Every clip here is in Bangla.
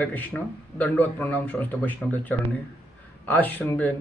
হরে কৃষ্ণ দণ্ডবত প্রণাম সমস্ত বৈষ্ণবদের চরণে। আজ শুনবেন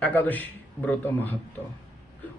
একাদশী ব্রত মাহাত্ম।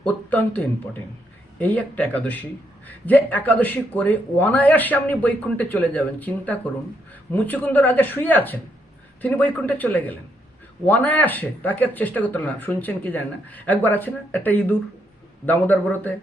অত্যন্ত ইম্পর্টেন্ট এই একটা একাদশী যে একাদশী করে অনায়াসে আপনি বৈকুণ্ঠে চলে যাবেন। চিন্তা করুন, মুচুকুন্দ রাজা শুয়ে আছেন, তিনি বৈকুণ্ঠে চলে গেলেন। অনায়াসে তাকে চেষ্টা করতে না। শুনছেন কি জানি না? একবার আছে না, একটা ইঁদুর, দামোদর ব্রতে।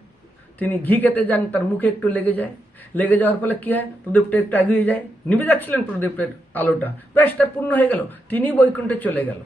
তিনি ঘি খেতে যান, তার মুখে একটু লেগে যায়। লেগে যাওয়ার ফলে কি হয়? প্রদীপটা একটু এগিয়ে যায়। নিভে যাচ্ছিলেন প্রদীপের আলোটা। ব্যাস, তার পূর্ণ হয়ে গেল। তিনি বৈকুণ্ঠে চলে গেল।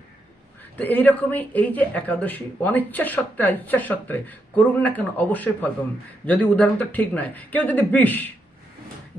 তো এইরকমই এই যে একাদশী, অনিচ্ছার সত্ত্বে, ইচ্ছার সত্ত্বে, করুন না কেন অবশ্যই ফল পাবেন। যদি উদাহরণটা ঠিক নয়। কেউ যদি বিষ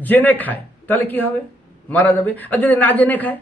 জেনে খায়, তাহলে কি হবে? মারা যাবে। আর যদি না জেনে খায়,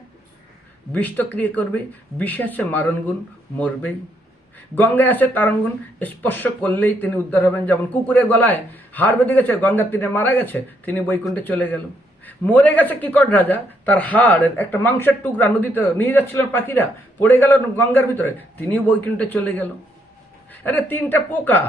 বিষ তো ক্রিয়ে করবে বিষে আছে মারণগুণ মরবেই। গঙ্গায় আছে তারণগুণ স্পর্শ করলেই তিনি উদ্ধার হবেন। যেমন কুকুরের গলায় হাড় বেঁধে গেছে গঙ্গার তীরে মারা গেছে, তিনি বৈকুণ্ঠে চলে গেল। মরে গেছে কিকট রাজা? তার হাড়ের একটা মাংসের টুকরা নদীতে নিয়ে যাচ্ছিলেন পাখিরা, পড়ে গেল গঙ্গার ভিতরে তিনি বৈকুণ্ঠে চলে গেল। আরে, তিনটা পোকা,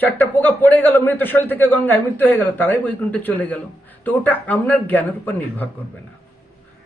চারটা পোকা পড়ে গেল মৃত থেকে গঙ্গায় মৃত্যু হয়ে গেল, তারাই বৈকুণ্ঠে চলে গেল। তো ওটা আপনার জ্ঞানের উপর নির্ভর করবে না।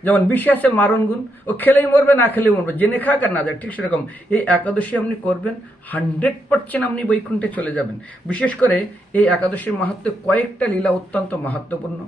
যেমন বিষে আছে মারণ গুণ, ও খেলেই মরবে, না খেলেই মরবে, জেনে খাক আর না যায় ঠিক সেরকম। এই একাদশী আপনি করবেন, হান্ড্রেড পার্সেন্ট আপনি বৈকুণ্ঠে চলে যাবেন। বিশেষ করে এই একাদশীর মাহাত্ম কয়েকটা লীলা অত্যন্ত মাহাত্মপূর্ণ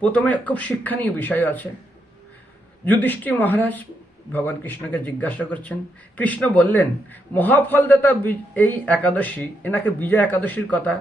প্রথমে খুব শিক্ষণীয় বিষয় আছে। যুধিষ্ঠির মহারাজ ভগবান কৃষ্ণকে জিজ্ঞাসা করছেন, কৃষ্ণ বললেন, মহাফলদাতা এই একাদশী, এনাকে বিজয় একাদশীর কথা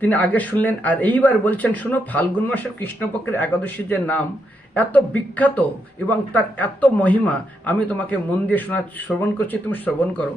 তিনি আগে শুনলেন, আর এইবার বলছেন, শুনো, ফাল্গুন মাসের কৃষ্ণপক্ষের একাদশীর যে নাম এত বিখ্যাত এবং তার এত মহিমা, আমি তোমাকে মন দিয়ে শোনা শ্রবণ করছি, তুমি শ্রবণ করো।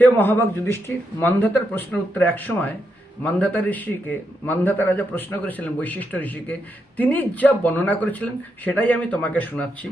হে মহাভাগ যুধিষ্ঠির, মান্ধাতার প্রশ্নের উত্তরে একসময় মান্ধাতা ঋষিকে, মান্ধাতা রাজা প্রশ্ন করেছিলেন, বৈশিষ্ট্য ঋষিকে, তিনি যা বর্ণনা করেছিলেন, সেটাই আমি তোমাকে শোনাচ্ছি।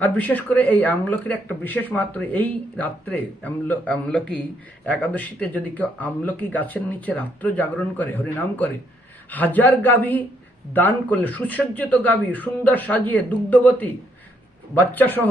আর বিশেষ করে এই আমলকির একটা বিশেষ মাত্র, এই রাত্রে আমল, আমলকি একাদশীতে যদি কেউ আমলকি গাছের নিচে রাত্র জাগরণ করে, হরিনাম করে, হাজার গাভী দান করলে সুসজ্জিত গাভী সুন্দর সাজিয়ে দুগ্ধবতী বাচ্চা সহ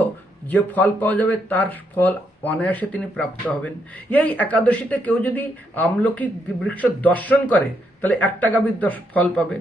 যে ফল পাওয়া যাবে তার ফল অনায়াসে তিনি প্রাপ্ত হবেন। এই একাদশীতে কেউ যদি আমলকি বৃক্ষ দর্শন করে, তাহলে একটা গাভীর ফল পাবে।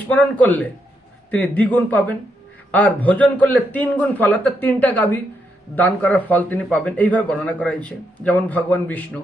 স্মরণ করলে তিনি দ্বিগুণ পাবেন আর ভোজন করলে তিন গুণ ফল, অর্থাৎ তিনটা গাভী দান করার ফল তিনি পাবেন। এইভাবে বর্ণনা করা হয়েছে। যেমন ভগবান বিষ্ণু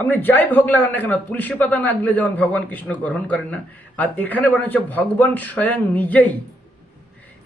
আপনি যাই ভোগ লাগান না কেন, তুলসী পাতা না দিলে যেমন ভগবান কৃষ্ণ গ্রহণ করেন না, আর এখানে বলা হচ্ছে ভগবান স্বয়ং নিজেই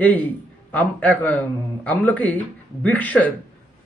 এই এক আমলকি বৃক্ষের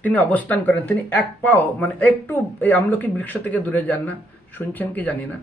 তিনি অবস্থান করেন। তিনি এক পাও মানে একটু এই আমলকি বৃক্ষ থেকে দূরে যান না, শুনছেন কি জানি না।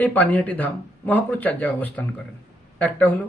এই পানিহাটি ধাম মহাপুরুষ চার অবস্থান করেন। একটা হলো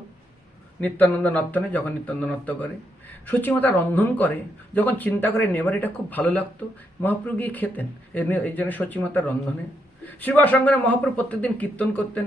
নিত্যানন্দ নর্তনে যখন নিত্যানন্দ নর্ত করে। সচিমাতা রন্ধন করে, যখন চিন্তা করে নেবার এটা খুব ভালো লাগতো, মহাপ্রভু গিয়ে খেতেন। এই জন্য সচিমাতার রন্ধনে। শিবাসঙ্গনে মহাপ্রভু প্রত্যেকদিন কীর্তন করতেন,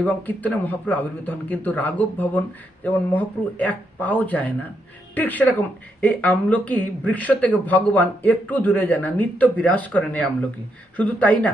এবং কীর্তনে মহাপ্রভু আবির্ভূত হন। কিন্তু রাঘব ভবন যেমন মহাপ্রভু এক পাও যায় না, ঠিক সেরকম এই আমলকি বৃক্ষ থেকে ভগবান একটু দূরে যায় না, নিত্য বিরাজ করেন এই আমলকি। শুধু তাই না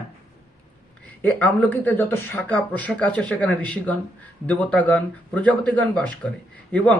এই আমলকিতে যত শাখা, প্রশাখা আছে, সেখানে ঋষিগণ, দেবতাগণ, প্রজাপতিগণ বাস করে। এবং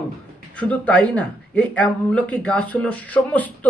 শুধু তাই না, এই আমলকি গাছ হলো সমস্ত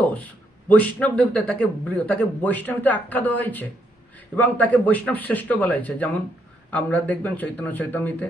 বৈষ্ণব দেবতা তাকে তাকে বৈষ্ণবীতে আখ্যা দেওয়া হয়েছে। এবং তাকে বৈষ্ণব শ্রেষ্ঠ বলা হয়েছে। যেমন আমরা দেখবেন চৈতন্য চৈতন্যতে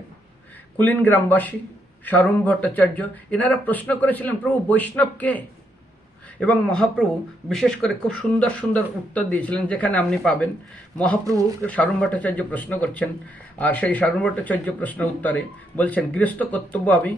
কুলিন গ্রামবাসী, সারুম ভট্টাচার্য, এনারা প্রশ্ন করেছিলেন, প্রভু, বৈষ্ণব কে? এবং মহাপ্রভু বিশেষ করে খুব সুন্দর সুন্দর উত্তর দিয়েছিলেন, যেখানে আপনি পাবেন। মহাপ্রভু সারুণ ভট্টাচার্য প্রশ্ন করছেন, আর সেই সারুণ ভট্টাচার্য প্রশ্ন উত্তরে বলছেন, গৃহস্থ কর্তব্য আমি।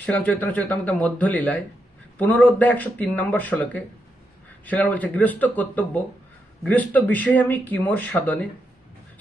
সেখানে চৈতন্য চৈতন্যতে মধ্যলীলায় পনেরো অধ্যায় একশো তিন নম্বর শ্লোকে সেখানে বলছে, গৃহস্থ কর্তব্য, গৃহস্থ বিষয়ে আমি কিমোর সাধনে?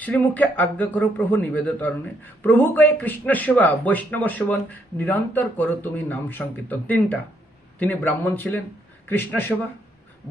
শ্রীমুখে আজ্ঞা করো প্রভু নিবেদতরণে প্রভু কয়ে কৃষ্ণ সেবা, বৈষ্ণব সেবন নিরন্তর করো তুমি নাম সংকীর্তন। তিনটা। তিনি ব্রাহ্মণ ছিলেন কৃষ্ণ সেবা,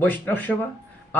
বৈষ্ণব সেবা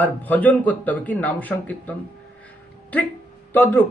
আর ভজন করতে হবে। কি নাম সংকীর্তন? ঠিক তদ্রূপ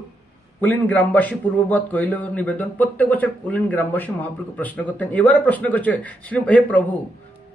কুলিন গ্রামবাসী পূর্ববৎ কইল নিবেদন, প্রত্যেক বছর কুলিন গ্রামবাসী মহাপ্রভুকে প্রশ্ন করতেন। এবারে প্রশ্ন করছে, শ্রী, হে প্রভু,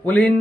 কুলিন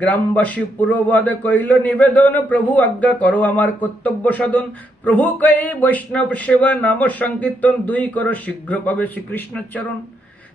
গ্রামবাসী পূর্ববদ কইল নিবেদন, প্রভু আজ্ঞা করো আমার কর্তব্য সাধন। প্রভু কয়ে, বৈষ্ণব সেবা নাম সংকীর্তন, দুই করো শীঘ্র পাবে শ্রীকৃষ্ণের চরণ।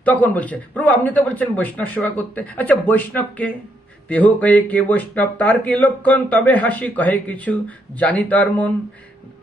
তখন বলছে, প্রভু, আপনি তো বলছেন বৈষ্ণব সেবা করতে। আচ্ছা বৈষ্ণব দেহ কয়ে কে বৈষ্ণব, তার কি লক্ষণ? তবে হাসি কহে কিছু, জানি তার মন।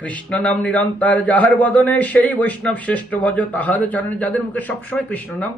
কৃষ্ণ নাম নিরন্তর, যাহার বদনে সেই বৈষ্ণব শ্রেষ্ঠ ভজ, তাহার চরণে যাদের মুখে সবসময় কৃষ্ণ নাম,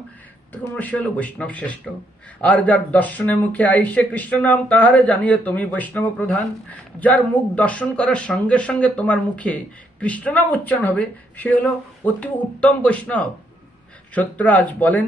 তখন সে হলো বৈষ্ণব শ্রেষ্ঠ। আর যার দর্শনে মুখে আইসে কৃষ্ণ নাম, তাহারে জানিয়ে তুমি বৈষ্ণব প্রধান। যার মুখ দর্শন করার সঙ্গে সঙ্গে তোমার মুখে কৃষ্ণ নাম উচ্চারণ হবে, সে হলো অতি উত্তম বৈষ্ণব। সত্যরাজ বলেন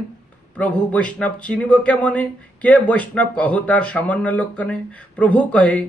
প্রভু বৈষ্ণব চিনিব কেমনে? কে বৈষ্ণব কহ তার সামান্য লক্ষণে? প্রভু কহে,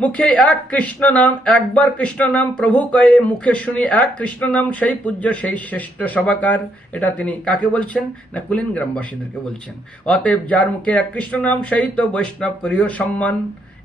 মুখে এক কৃষ্ণ নাম, একবার কৃষ্ণ নাম, প্রভু কয়ে, মুখে শুনি এক কৃষ্ণ নাম, সেই পূজ্য, সেই শ্রেষ্ঠ সভাকার। এটা তিনি কাকে বলছেন? না কুলিন গ্রামবাসীদেরকে বলছেন। অতএব যার মুখে এক কৃষ্ণ নাম, সেই তো বৈষ্ণব করিও সম্মান।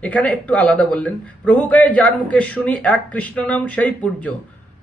এখানে একটু আলাদা বললেন, প্রভু কয়ে, যার মুখে শুনি এক কৃষ্ণ নাম, সেই পূজ্য,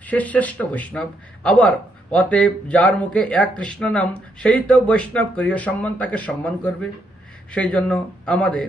সে শ্রেষ্ঠ বৈষ্ণব। আবার অতএব যার মুখে এক কৃষ্ণ নাম, সেই তো বৈষ্ণব করিও সম্মান তাকে সম্মান করবে। সেই জন্য আমাদের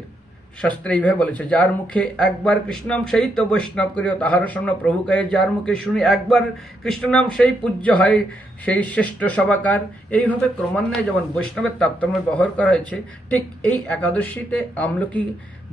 শাস্ত্রে এইভাবে বলেছে, যার মুখে একবার কৃষ্ণনাম সেই তো বৈষ্ণব করিও তাহার সামনে প্রভু কয়ে যার মুখে শুনি একবার কৃষ্ণনাম সেই পূজ্য হয়, সেই শ্রেষ্ঠ সভাকার। এইভাবে ক্রমান্বয়ে যেমন বৈষ্ণবের তারতম্য ব্যবহার করা হয়েছে, ঠিক এই একাদশীতে আমলকি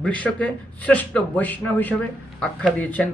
বৃক্ষকে শ্রেষ্ঠ বৈষ্ণব হিসেবে আখ্যা দিয়েছেন।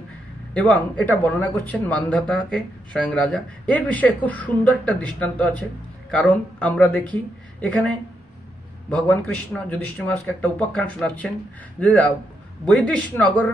এবং এটা বর্ণনা করছেন মান্ধাতাকে স্বয়ং রাজা। এর বিষয়ে খুব সুন্দর একটা দৃষ্টান্ত আছে, কারণ আমরা দেখি এখানে ভগবান কৃষ্ণ যুধিষ্ঠির মহারাজকে একটা উপাখ্যান শোনাচ্ছেন, যে বৈদিশ নগর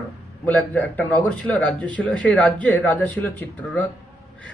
বলে একটা নগর ছিল, রাজ্য ছিল, সেই রাজ্যে রাজা ছিল চিত্ররথ।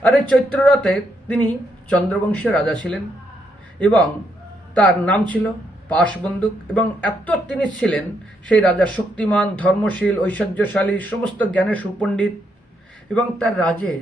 আর এই চৈত্ররথে তিনি চন্দ্রবংশীয় রাজা ছিলেন এবং তার নাম ছিল পাশবন্দুক এবং এত তিনি ছিলেন, সেই রাজা শক্তিমান, ধর্মশীল, ঐশ্বর্যশালী, সমস্ত জ্ঞানের সুপণ্ডিত এবং তার রাজে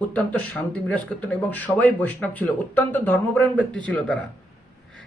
অত্যন্ত শান্তি বিরাজ করতেন এবং সবাই বৈষ্ণব ছিল, অত্যন্ত ধর্মপ্রাণ ব্যক্তি ছিল তারা।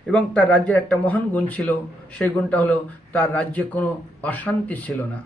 এবং তার রাজ্যের একটা মহান গুণ ছিল, সেই গুণটা হলো তার রাজ্যে কোনো অশান্তি ছিল না।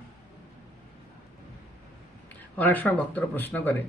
অনেক সময় ভক্তরা প্রশ্ন করে,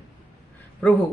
প্রভু,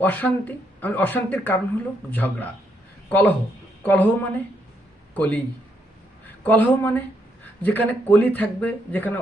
অশান্তি? অশান্তির কারণ হলো ঝগড়া। কলহ কলহ মানে কলি। কলহ মানে যেখানে কলি থাকবে, যেখানে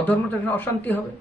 অধর্ম থাকবে অশান্তি হবে।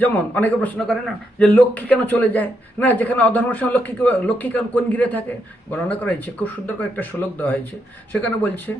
যেমন অনেকে প্রশ্ন করে না যে লক্ষ্মী কেন চলে যায়? না, যেখানে অধর্ম সময় লক্ষ্মী লক্ষ্মী কেন কোন গিরে থাকে? বর্ণনা করা হয়েছে খুব সুন্দর করে একটা শ্লোক দেওয়া হয়েছে। সেখানে বলছে,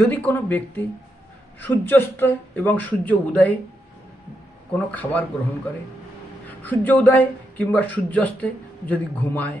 যদি কোনো ব্যক্তি সূর্যাস্ত এবং সূর্য উদয়ে কোনো খাবার গ্রহণ করে, সূর্য উদয় কিংবা সূর্যাস্তে যদি ঘুমায়,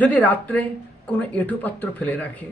যদি রাত্রে কোনো এঁঠো পাত্র ফেলে রাখে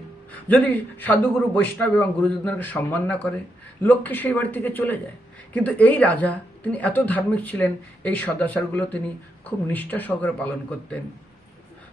যদি সাধুগুরু বৈষ্ণব এবং গুরুজনকে সম্মান না করে, লক্ষ্মী সেই বাড়ি থেকে চলে যায়। কিন্তু এই রাজা, তিনি এত ধার্মিক ছিলেন, এই সদাচারগুলো তিনি খুব নিষ্ঠা সহকারে পালন করতেন।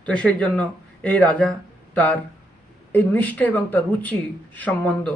তো সেই জন্য এই রাজা তার এই নিষ্ঠা এবং তার রুচি সম্বন্ধ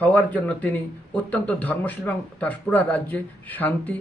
হওয়ার জন্য তিনি অত্যন্ত ধর্মশীল এবং তার পুরা রাজ্যে শান্তি,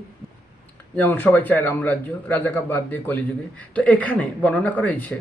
যেমন সবাই চায় রামরাজ্য রাজাকা বাদ দিয়ে কলিযুগে। তো এখানে বর্ণনা করা হয়েছে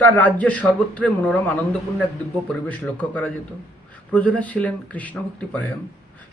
তার রাজ্যের সর্বত্রে মনোরম, আনন্দপূর্ণ এক দিব্য পরিবেশ লক্ষ্য করা যেত। প্রজরা ছিলেন কৃষ্ণভক্তি পরায়ণ।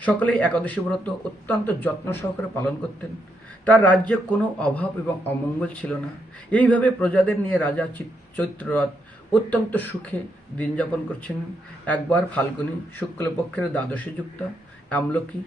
সকলেই একাদশী ব্রত অত্যন্ত যত্ন সহকারে পালন করতেন। তার রাজ্যে কোনো অভাব এবং অমঙ্গল ছিল না। এইভাবে প্রজাদের নিয়ে রাজা চৈত্ররথ অত্যন্ত সুখে দিন যাপন করছিলেন। একবার ফাল্গুনী শুক্লপক্ষের দ্বাদশী যুক্ত আমলকি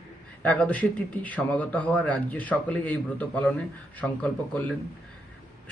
একাদশী তিথি সমাগত হওয়া রাজ্যের সকলেই এই ব্রত পালনে সংকল্প করলেন।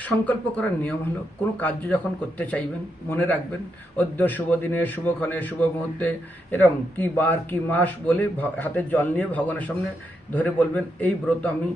সংকল্প করার নিয়ম হলো, কোনো কার্য যখন করতে চাইবেন, মনে রাখবেন, অদ্য শুভ দিনে শুভক্ষণে শুভ মুহূর্তে, এরম কি বার, কি মাস বলে হাতে জল নিয়ে ভগবানের সামনে ধরে বলবেন, এই ব্রত আমি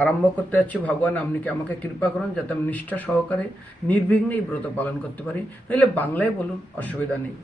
আরম্ভ করতে যাচ্ছি, ভগবান আপনি কি আমাকে কৃপা করুন যাতে আমি নিষ্ঠা সহকারে নির্বিঘ্নে এই ব্রত পালন করতে পারি? নইলে বাংলায় বলুন, অসুবিধা নেই।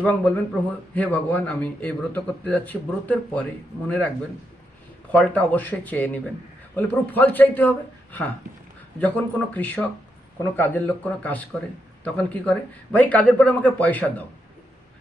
এবং বলবেন, প্রভু, হে ভগবান, আমি এই ব্রত করতে যাচ্ছি। ব্রতের পরে মনে রাখবেন, ফলটা অবশ্যই চেয়ে নেবেন। বলে, প্রভু, ফল চাইতে হবে? হ্যাঁ। যখন কোনো কৃষক কোনো কাজের লোক কোনো কাজ করে, তখন কি করে? ভাই, কাজের পরে আমাকে পয়সা দাও।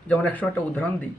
যেমন একসময় একটা উদাহরণ দিই।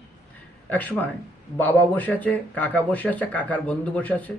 একসময় বাবা বসে আছে, কাকা বসে আছে, কাকার বন্ধু বসে আছে,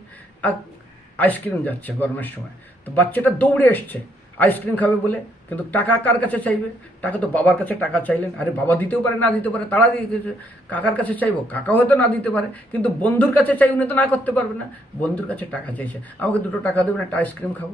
আর আইসক্রিম যাচ্ছে গরমের সময়। তো বাচ্চাটা দৌড়ে এসছে, আইসক্রিম খাবে বলে, কিন্তু টাকা কার কাছে চাইবে? টাকা তো বাবার কাছে টাকা চাইলেন। আরে, বাবা দিতেও পারে, না দিতে পারে, তারা দিতে কাকার কাছে চাইব কাকা হয়তো না দিতে পারে, কিন্তু বন্ধুর কাছে চাই, উনি তো না করতে পারবে না। বন্ধুর কাছে টাকা চাইছে, আমাকে দুটো টাকা দেবেন, একটা আইসক্রিম খাব।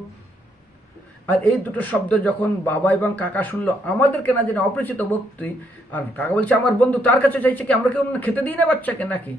আর এই দুটো শব্দ যখন বাবা এবং কাকা শুনলো, আমাদের কেনা যেন অপরিচিত ব্যক্তি। আর কাকা বলছে, আমার বন্ধু তার কাছে চাইছে কি আমরা কেউ খেতে দিই না বাচ্চাকে নাকি?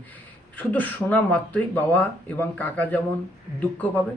শুধু শোনা মাত্রই বাবা এবং কাকা যেমন দুঃখ পাবে,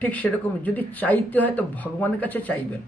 ঠিক সেরকম যদি চাইতে হয় তো ভগবানের কাছে চাইবেন।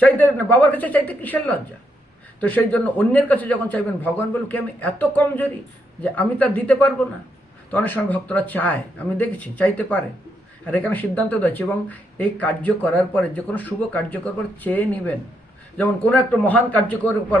চাইতে না, বাবার কাছে চাইতে কিসের লজ্জা? তো সেই জন্য অন্যের কাছে যখন চাইবেন, ভগবান বলবে কি আমি এত কমজোরি যে আমি তা দিতে পারব না? তো অনেক সময় ভক্তরা চায়, আমি দেখেছি, চাইতে পারে। আর এখানে সিদ্ধান্ত দিয়েছে এবং এই কার্য করার পরে যে কোনো শুভ কার্যকর করে চেয়ে নেবেন। যেমন কোনো একটা মহান কার্যকর পর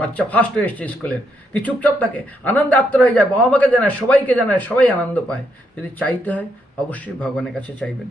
বাচ্চা ফার্স্ট হয়ে এসছে স্কুলের কি চুপচাপ থাকে? আনন্দে আত্মর হয়ে যায়, বাবা মাকে জানায়, সবাইকে জানায়, সবাই আনন্দ পায়। যদি চাইতে হয়, অবশ্যই ভগবানের কাছে চাইবেন।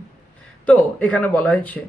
তো এখানে বলা হয়েছে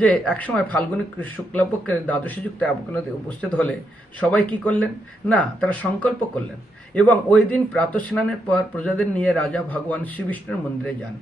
যে একসময় ফাল্গুনী শুক্লাপক্ষের দ্বাদশী যুক্ত অবকনতে উপস্থিত হলে সবাই কি করলেন? না, তারা সংকল্প করলেন এবং ওই দিন প্রাতঃ স্নানের পর প্রজাদের নিয়ে রাজা ভগবান শ্রীবিষ্ণুর মন্দিরে যান।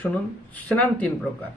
শুনুন, স্নান তিন প্রকার।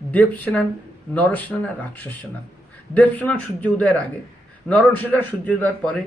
দেব স্নান, নর স্নান আর রাক্ষস স্নান। দেব স্নান সূর্য উদয়ের আগে নর স্নান সূর্য উদয়ের পরে,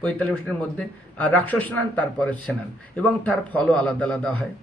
পঁয়তাল্লিশ মিনিটের মধ্যে, আর রাক্ষস স্নান তারপরে স্নান, এবং তার ফলও আলাদা আলাদা হয়।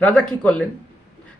রাজা কি করলেন?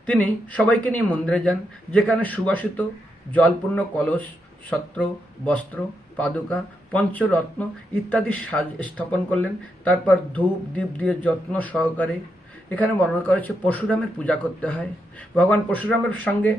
তিনি সবাইকে নিয়ে মন্দিরে যান, যেখানে সুবাসিত, জলপূর্ণ কলস, ছত্র, বস্ত্র, পাদুকা, পঞ্চরত্ন ইত্যাদি সাজ স্থাপন করলেন। তারপর ধূপ, দীপ দিয়ে যত্ন সহকারে এখানে বর্ণনা করা হচ্ছে পরশুরামের পূজা করতে হয়। ভগবান পরশুরামের সঙ্গে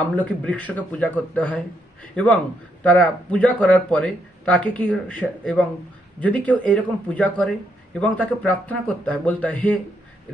আমলকি বৃক্ষকে পূজা করতে হয় এবং তারা পূজা করার পরে তাকে কি এবং যদি কেউ এইরকম পূজা করে এবং তাকে প্রার্থনা করতে হয়, বলতে হয়, হে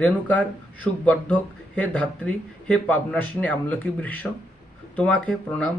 রেণুকার সুখবর্ধক, হে ধাত্রী, হে পাবনাশিনী আমলকি বৃক্ষ, তোমাকে প্রণাম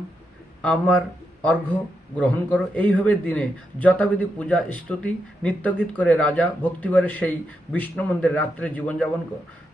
আমার অর্ঘ্য গ্রহণ করো। এইভাবে দিনে যথাবিধি পূজা, স্তুতি, নিত্যগীত করে রাজা ভক্তিবারে সেই বিষ্ণু মন্দিরে রাত্রে জীবনযাপন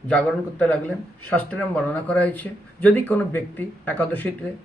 জাগরণ করতে লাগলেন। শাস্ত্রে বর্ণনা করা হয়েছে, যদি কোনো ব্যক্তি একাদশীতে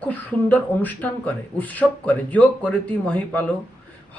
খুব সুন্দর অনুষ্ঠান করে, উৎসব করে, যোগ করে করেতি মহিপালো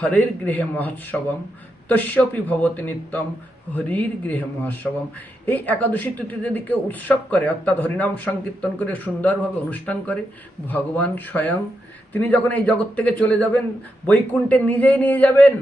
হরের গৃহে মহোৎসবম তস্যপি ভবতি নিত্যম, হরির গৃহে মহোৎসবম এই একাদশী তিথিতে যদি কেউ উৎসব করে, অর্থাৎ হরিনাম সংকীর্তন করে, সুন্দরভাবে অনুষ্ঠান করে, ভগবান স্বয়ং। তিনি যখন এই জগৎ থেকে চলে যাবেন, বৈকুণ্ঠে নিজেই নিয়ে যাবেন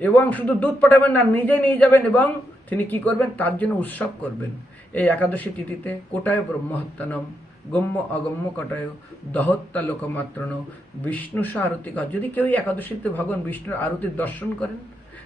এবং শুধু দুধ পাঠাবেন না, নিজেই নিয়ে যাবেন এবং তিনি কি করবেন? তার জন্য উৎসব করবেন। এই একাদশী তিথিতে কোটায় ব্রহ্মহত্যানম, গম্য অগম্য কটায় দহত্তা লোকমাত্রণ বিষ্ণু আরতি যদি কেউ একাদশীতে ভগবান বিষ্ণুর আরতির দর্শন করেন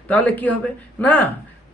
তাহলে কি হবে? না,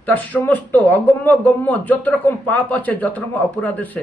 তার সমস্ত অগম্য গম্য যত রকম পাপ আছে, যত রকম অপরাধ আছে,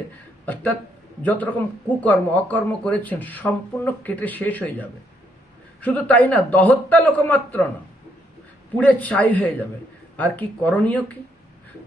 অর্থাৎ যত রকম কুকর্ম, অকর্ম করেছেন, সম্পূর্ণ কেটে শেষ হয়ে যাবে। শুধু তাই না, দহত্যা লোকমাত্র না, পুড়ে ছাই হয়ে যাবে। আর কি করণীয় কি?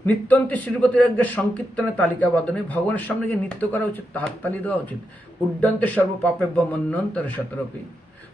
নিত্যন্তি শ্রীপতির আগে সংকীর্তনের তালিকা বাদনে ভগবানের সামনে গিয়ে নৃত্য করা উচিত, তাহার তালি দেওয়া উচিত। উড্ডন্তে সর্বপাপেব্য মন্যন্তরে শতরপি।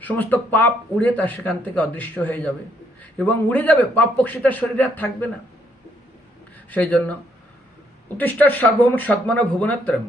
সমস্ত পাপ উড়ে তার সেখান থেকে অদৃশ্য হয়ে যাবে। এবং উড়ে যাবে, পাপ পক্ষী তার শরীরে আর থাকবে না। সেই জন্য প্রতিষ্ঠার সার্বভৌম সদ্মানা ভুবনাত্রম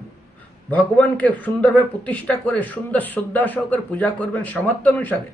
ভগবানকে সুন্দরভাবে প্রতিষ্ঠা করে সুন্দর শ্রদ্ধা সহকারে পূজা করবেন সামর্থ্য অনুসারে।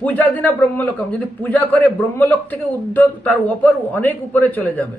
পূজা দিনা ব্রহ্মলোকম, যদি পূজা করে ব্রহ্মলোক থেকে উদ্ধব, তার অপর অনেক উপরে চলে যাবে।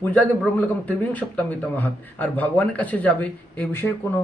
পূজা দিয়ে ব্রহ্মলোকম ত্রিবিং সপ্তমিত মহাত। আর ভগবানের কাছে যাবে এই বিষয়ে কোনো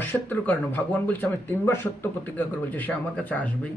অসত্যের কারণে ভগবান বলছে, আমি তিনবার সত্য প্রতিজ্ঞা করে বলছি, সে আমার কাছে আসবেই।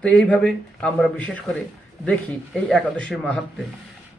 তো এইভাবে আমরা বিশেষ করে দেখি এই একাদশীর মাহাত্মে।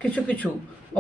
কিছু কিছু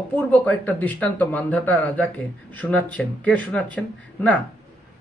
অপূর্ব কয়েকটা দৃষ্টান্ত মান্ধাতা রাজাকে শোনাচ্ছেন। কে শোনাচ্ছেন? না,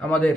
আমাদের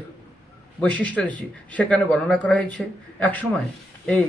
বৈশিষ্ট্য ঋষি সেখানে বর্ণনা করা হয়েছে, একসময় এই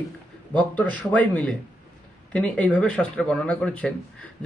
ভক্তরা সবাই মিলে তিনি এইভাবে শাস্ত্রে বর্ণনা করেছেন,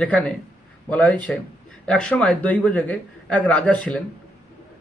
যেখানে বলা হয়েছে, একসময় দৈবযোগে এক রাজা ছিলেন।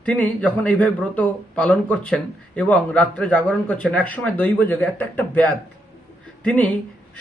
তিনি যখন এইভাবে ব্রত পালন করছেন এবং রাত্রে জাগরণ করছেন, একসময় দৈবযোগে একটা একটা ব্যাধ তিনি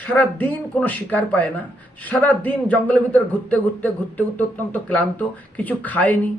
সারা দিন কোনো শিকার পায় না সারা দিন জঙ্গলের ভিতরে ঘুরতে ঘুরতে ঘুরতে ঘুরতে অত্যন্ত ক্লান্ত, কিছু খায়নি।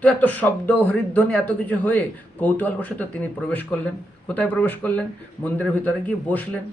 তো এত শব্দ, হরিধ্বনি, এত কিছু হয়ে কৌতূহলবশত তিনি প্রবেশ করলেন। কোথায় প্রবেশ করলেন? মন্দিরের ভিতরে গিয়ে বসলেন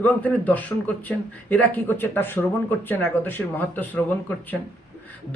এবং তিনি দর্শন করছেন। এরা কি করছে? তার শ্রবণ করছেন, একাদশীর মাহাত্ম শ্রবণ করছেন।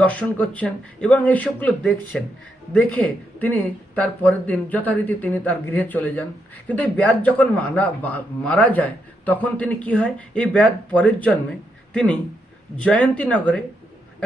দর্শন করছেন এবং এইসবগুলো দেখছেন। দেখে তিনি তার পরের দিন যথারীতি তিনি তার গৃহে চলে যান। কিন্তু এই ব্যাধ যখন মারা মারা যায়, তখন তিনি কি হয়? এই ব্যাধ পরের জন্মে তিনি জয়ন্তীনগরে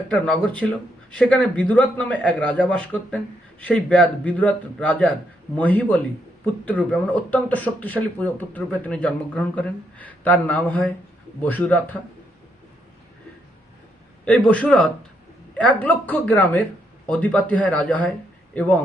একটা নগর ছিল। সেখানে বিদুরথ নামে এক রাজা বাস করতেন। সেই ব্যাধ বিদুরথ রাজার মহিবলী পুত্ররূপে মানে অত্যন্ত শক্তিশালী পুত্ররূপে তিনি জন্মগ্রহণ করেন। তার নাম হয় বসুরাথা। এই বসুরথ এক লক্ষ গ্রামের অধিপতি হয়, রাজা হয় এবং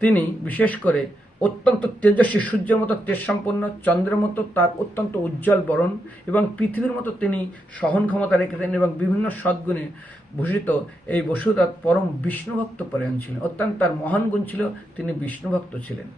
তিনি বিশেষ করে অত্যন্ত তেজস্বী, সূর্যের মতো তেজ সম্পন্ন চন্দ্রের মতো তার অত্যন্ত উজ্জ্বল বরণ এবং পৃথিবীর মতো তিনি সহন ক্ষমতা রেখেছেন এবং বিভিন্ন সদ্গুণে ভূষিত এই বসুরথ পরম বিষ্ণুভক্ত পরায়ণ ছিলেন। অত্যন্ত তার মহান গুণ ছিল, তিনি বিষ্ণুভক্ত ছিলেন।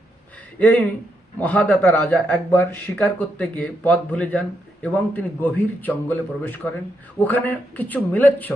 এই মহাদাতা রাজা একবার শিকার করতে গিয়ে পথ ভুলে যান এবং তিনি গভীর জঙ্গলে প্রবেশ করেন। ওখানে কিছু মিলেচ্ছ।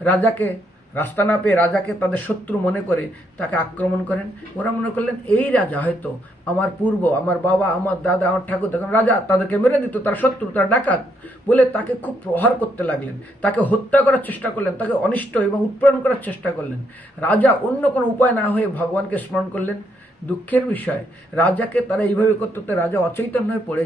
রাজাকে রাস্তা না পেয়ে রাজাকে তাদের শত্রু মনে করে তাকে আক্রমণ করেন। ওরা মনে করলেন, এই রাজা হয়তো আমার পূর্ব, আমার বাবা, আমার দাদা, আমার ঠাকুর, তখন রাজা তাদেরকে মেরে দিত, তার শত্রু, তার ডাকাত বলে তাকে খুব প্রহার করতে লাগলেন। তাকে হত্যা করার চেষ্টা করলেন, তাকে অনিষ্ট এবং উৎপন্ন করার চেষ্টা করলেন। রাজা অন্য কোনো উপায় না হয়ে ভগবানকে স্মরণ করলেন। দুঃখের বিষয়, রাজাকে তারা এইভাবে করতে রাজা অচৈতন্য হয়ে পড়ে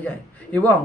যায় এবং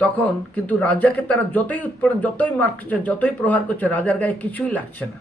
তখন কিন্তু রাজাকে তারা যতই উৎপন্ন যতই মার করছে যতই প্রহার করছে, রাজার গায়ে কিছুই লাগছে না।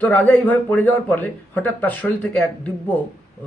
তো রাজা এইভাবে পড়ে যাওয়ার ফলে হঠাৎ তার শরীর থেকে এক দিব্য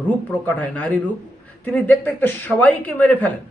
রূপ প্রকট হয়, নারী রূপ। তিনি দেখতে দেখতে সবাইকে মেরে ফেলেন।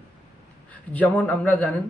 যেমন আমরা জানেন,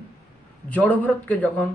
জড়ভরতকে যখন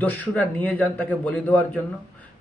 দস্যুরা নিয়ে যান তাকে বলি দেওয়ার জন্য,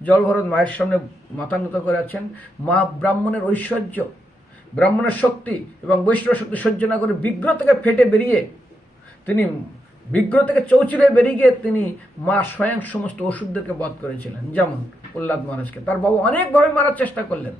জড়ভরত মায়ের সামনে মাথা নত করে আছেন। মা ব্রাহ্মণের ঐশ্বর্য, ব্রাহ্মণের শক্তি এবং বৈষ্ণব শক্তি সহ্য না করে বিগ্রহ থেকে ফেটে বেরিয়ে তিনি বিগ্রহ থেকে চৌচিরে বেরিয়ে গিয়ে তিনি মা স্বয়ং সমস্ত ওষুধদেরকে বধ করেছিলেন। যেমন প্রহ্লাদ মহারাজকে। তার বাবা অনেকভাবে মারার চেষ্টা করলেন।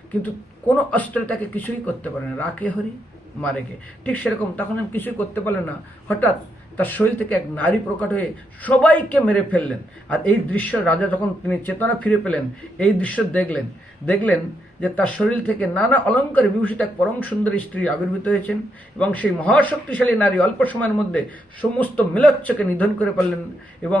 কিন্তু কোনো অস্ত্রে তাকে কিছুই করতে পারে না। রাকে হরি মারেকে ঠিক সেরকম তখন আমি কিছুই করতে পারলেন না। হঠাৎ তার শরীর থেকে এক নারী প্রকট হয়ে সবাইকে মেরে ফেললেন। আর এই দৃশ্য রাজা যখন তিনি চেতনা ফিরে পেলেন, এই দৃশ্য দেখলেন। দেখলেন যে তার শরীর থেকে নানা অলঙ্কারে বিভূষিত এক পরম সুন্দরী স্ত্রী আবির্ভূত হয়েছেন এবং সেই মহাশক্তিশালী নারী অল্প সময়ের মধ্যে সমস্ত মিলচ্ছকে নিধন করে পারলেন এবং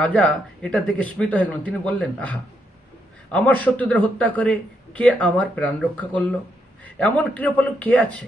রাজা এটা থেকে স্মৃত হয়ে গেলেন। তিনি বললেন, আহা, আমার শত্রুদের হত্যা করে কে আমার প্রাণ রক্ষা করল? এমন কৃপল কে আছে?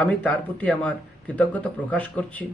আমি তার প্রতি আমার কৃতজ্ঞতা প্রকাশ করছি।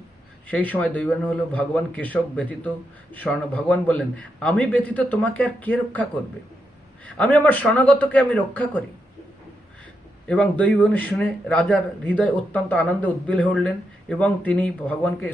সেই সময় দৈবান হলো ভগবান কেশব ব্যতীত স্বর্ণ, ভগবান বললেন, আমি ব্যতীত তোমাকে আর কে রক্ষা করবে? আমি আমার স্বর্ণগতকে আমি রক্ষা করি? এবং দৈবনী শুনে রাজার হৃদয় অত্যন্ত আনন্দে উদ্বেল উঠলেন এবং তিনি ভগবানকে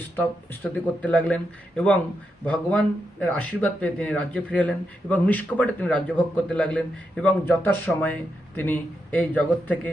স্তুতি করতে লাগলেন এবং ভগবানের আশীর্বাদ পেয়ে তিনি রাজ্যে ফিরে এলেন এবং নিষ্কপটে তিনি রাজ্যভোগ করতে লাগলেন এবং যথাসময়ে তিনি এই জগৎ থেকে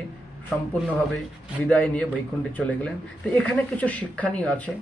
সম্পূর্ণভাবে বিদায় নিয়ে বৈকুণ্ঠে চলে গেলেন। তো এখানে কিছু শিক্ষণীয় আছে।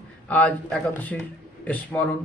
আজ একাদশীর স্মরণ,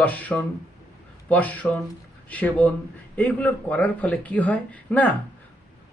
দর্শন পর্শন সেবন, এইগুলো করার ফলে কি হয়? না,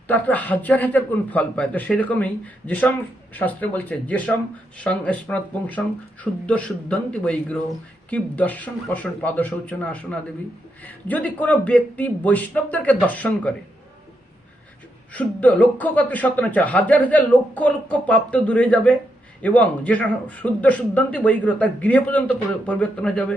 তাতে হাজার হাজার কোন ফল পায়। তো সেরকমই যেসব শাস্ত্রে বলছে, যেসব সং স্মরত পুংসং শুদ্ধ শুদ্ধন্তি বৈগ্রহ, কি দর্শন, পশন পাদ শৌচনা আসনা দেবী যদি কোনো ব্যক্তি বৈষ্ণবদেরকে দর্শন করে শুদ্ধ লক্ষ কত চায় হাজার হাজার লক্ষ লক্ষ পাপ তো দূরে যাবে এবং যেটা শুদ্ধ শুদ্ধান্তি বৈগ্রহ তার গৃহ পর্যন্ত পরিবর্তন হয়ে যাবে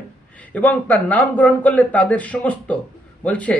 এবং তার নাম গ্রহণ করলে তাদের সমস্ত, বলছে,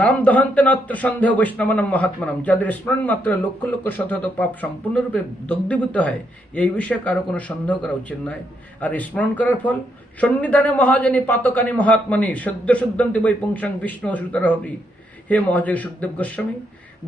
নাম দহান্তে নাত্র সন্দেহ বৈষ্ণবানাম মহাত্মানাম, যাদের স্মরণ মাত্র লক্ষ লক্ষ শত পাপ সম্পূর্ণরূপে দগ্ধীভূত হয়, এই বিষয়ে কারও কোনো সন্দেহ করা উচিত নয়। আর স্মরণ করার ফল, সন্নিধানে মহাজনী পাতকানি মহাত্মানী, সদ্য শুদ্ধান্তি বৈ পুংসাং বিষ্ণু সুতরা হে মহাজয় সুখদেব গোস্বামী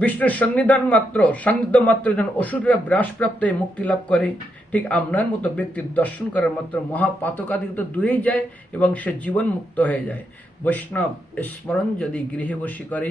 বিষ্ণুর সন্নিধান মাত্র, সান্নিধ্য মাত্র যেন অসুররা ব্রাসপ্রাপ্ত হয়ে মুক্তি লাভ করে। ঠিক আপনার মতো ব্যক্তির দর্শন করার মাত্র মহাপাতকাদি তো দূরেই যায় এবং সে জীবন মুক্ত হয়ে যায়। বৈষ্ণব স্মরণ যদি গৃহে বসি করে,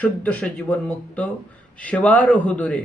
শুদ্ধ সে জীবন মুক্ত, সেবার হুদুরে।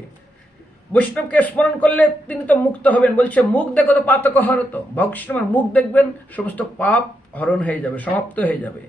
বৈষ্ণবকে স্মরণ করলে তিনি তো মুক্ত হবেন। বলছে, মুখ দেখো তো পাতক হরত বৈষ্ণবের মুখ দেখবেন, সমস্ত পাপ হরণ হয়ে যাবে, সমাপ্ত হয়ে যাবে।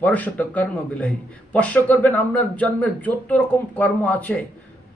পরশত কর্ম বিলাহী। স্পর্শ করবেন আপনার জন্মের যত রকম কর্ম আছে,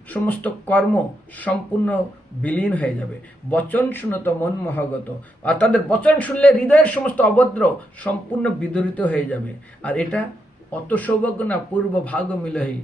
সমস্ত কর্ম সম্পূর্ণ বিলীন হয়ে যাবে। বচন শুনত মন মহাগত। আর তাদের বচন শুনলে হৃদয়ের সমস্ত অভদ্র সম্পূর্ণ বিদরিত হয়ে যাবে। আর এটা অত সৌভাগ্য না, পূর্ব ভাগ মিলহী।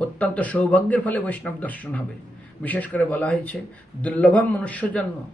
অত্যন্ত সৌভাগ্যের ফলে বৈষ্ণব দর্শন হবে। বিশেষ করে বলা হয়েছে, দুর্লভম মনুষ্য জন্ম।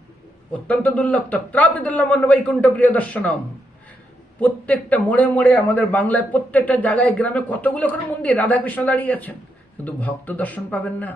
অত্যন্ত দুর্লভ, তত্রাপি দুর্লভ বৈকুণ্ঠ প্রিয় দর্শনম। প্রত্যেকটা মোড়ে মোড়ে আমাদের বাংলায় প্রত্যেকটা জায়গায় গ্রামে কতগুলো করে মন্দির? রাধাকৃষ্ণ দাঁড়িয়ে আছেন। কিন্তু ভক্ত দর্শন পাবেন না।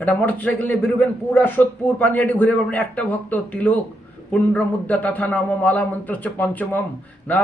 একটা মোটরসাইকেল নিয়ে বেরোবেন, পুরা সোদপুর পানিহাটি ঘুরে পাবেন একটা ভক্ত, তিলক। পুণ্ড মুদ্রা তথা নাম মালা মন্ত্র হচ্ছে পঞ্চমম। না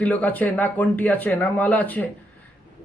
তিলক আছে, না কন্টি আছে, না মালা আছে।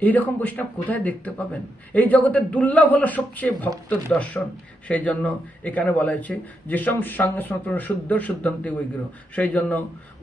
এইরকম বৈষ্ণব কোথায় দেখতে পাবেন? এই জগতের দুর্লভ হলো সবচেয়ে ভক্ত দর্শন। সেই জন্য এখানে বলা হয়েছে, যেসব সঙ্গে শুদ্ধ শুদ্ধান্তি বৈগ্রহ সেই জন্য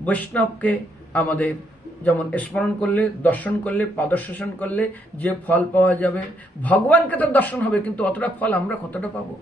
বৈষ্ণবকে আমাদের যেমন স্মরণ করলে, দর্শন করলে পাদশাসন করলে যে ফল পাওয়া যাবে, ভগবানকে তো দর্শন হবে, কিন্তু অতটা ফল আমরা কতটা পাবো?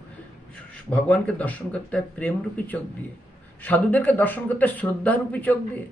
ভগবানকে দর্শন করতে হয় প্রেমরূপী চোখ দিয়ে, সাধুদেরকে দর্শন করতে হয় শ্রদ্ধারূপী চোখ দিয়ে,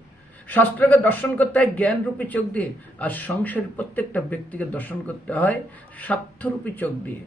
শাস্ত্রকে দর্শন করতে হয় জ্ঞানরূপী চোখ দিয়ে, আর সংসারের প্রত্যেকটা ব্যক্তিকে দর্শন করতে হয় স্বার্থরূপী চোখ দিয়ে।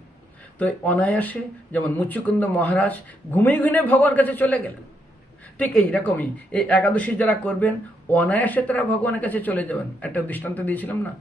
তো অনায়াসে যেমন মুচুকুন্দ মহারাজ ঘুমিয়ে ঘুমিয়ে ভগবানের কাছে চলে গেলেন। ঠিক এইরকমই। এই একাদশী যারা করবেন, অনায়াসে তারা ভগবানের কাছে চলে যাবেন। একটা দৃষ্টান্ত দিয়েছিলাম না?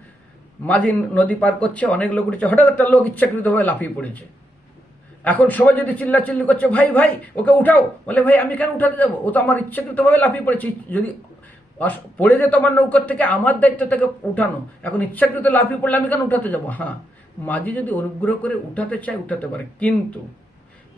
মাঝি নদী পার করছে, অনেক লোক উঠেছে, হঠাৎ একটা লোক ইচ্ছাকৃতভাবে লাফিয়ে পড়েছে। এখন সবাই যদি চিল্লা চিল্লি করছে, ভাই ভাই, ওকে উঠাও। বলে, ভাই, আমি কেন উঠাতে যাব? ও তো আমার ইচ্ছাকৃতভাবে লাফিয়ে পড়েছে। যদি পড়ে যেত আমার নৌকার থেকে, আমার দায়িত্ব থেকে উঠানো। এখন ইচ্ছাকৃত লাফিয়ে পড়লে আমি কেন উঠাতে যাব? হ্যাঁ মাঝি যদি অনুগ্রহ করে উঠাতে চায়, উঠাতে পারে। কিন্তু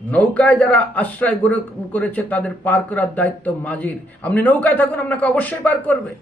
নৌকায় যারা আশ্রয় করেছে তাদের পার করার দায়িত্ব মাঝির। আপনি নৌকায় থাকুন, আপনাকে অবশ্যই পার করবে।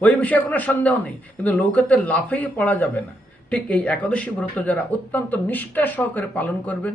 ওই বিষয়ে কোনো সন্দেহ নেই। কিন্তু নৌকাতে লাফিয়ে পড়া যাবে না। ঠিক এই একাদশী ব্রত যারা অত্যন্ত নিষ্ঠা সহকারে পালন করবেন,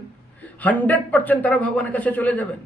হান্ড্রেড পার্সেন্ট তারা ভগবানের কাছে চলে যাবেন।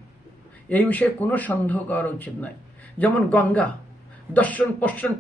এই বিষয়ে কোনো সন্দেহ করা উচিত নয় যেমন গঙ্গা। দর্শন, পশ্চন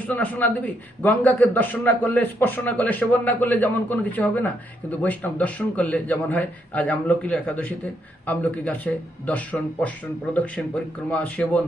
সূচনা শোনা দিবি গঙ্গাকে দর্শন না করলে, স্পর্শ না করলে, সেবন না করলে যেমন কোনো কিছু হবে না। কিন্তু বৈষ্ণব দর্শন করলে যেমন হয়, আজ আমলকি একাদশীতে আমলকি গাছে দর্শন, পশ্চন, প্রদক্ষিণ, পরিক্রমা, সেবন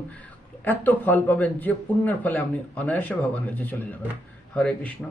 এত ফল পাবেন যে পুণ্যের ফলে আপনি অনায়াসে ভগবানের কাছে চলে যাবেন। হরে কৃষ্ণ,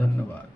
ধন্যবাদ।